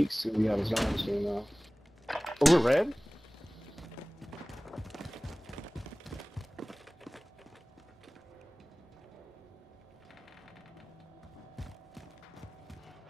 peek see we got a zone soon now. Oh, we're red?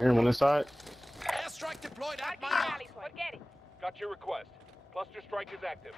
Hearing one inside. Airstrike deployed at my Marking mark. rally point. Get it. Got your request. Cluster strike is active.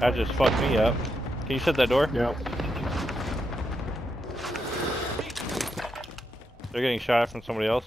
That just fucked me up. Can you shut that door? Yeah. They're getting shot from somebody else.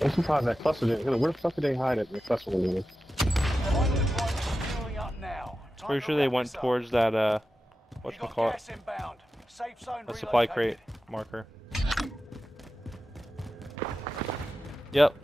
I'm surprised that cluster didn't. Where the fuck did they hide it? The cluster was Fighter deployment fueling up now. Time Pretty to sure they went up. towards that uh You got whatchamacallit? gas inbound. Safe zone That supply crate marker. Yep.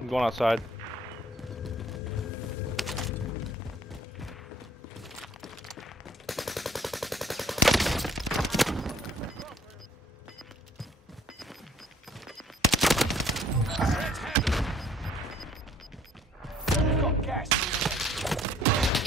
I'm going outside.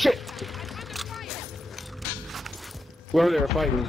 Shit! Where they were fighting.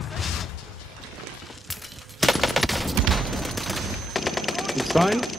He's stunned?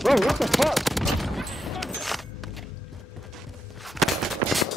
Bro, what the fuck?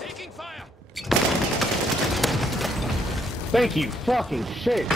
Taking fire. Thank you, fucking shit.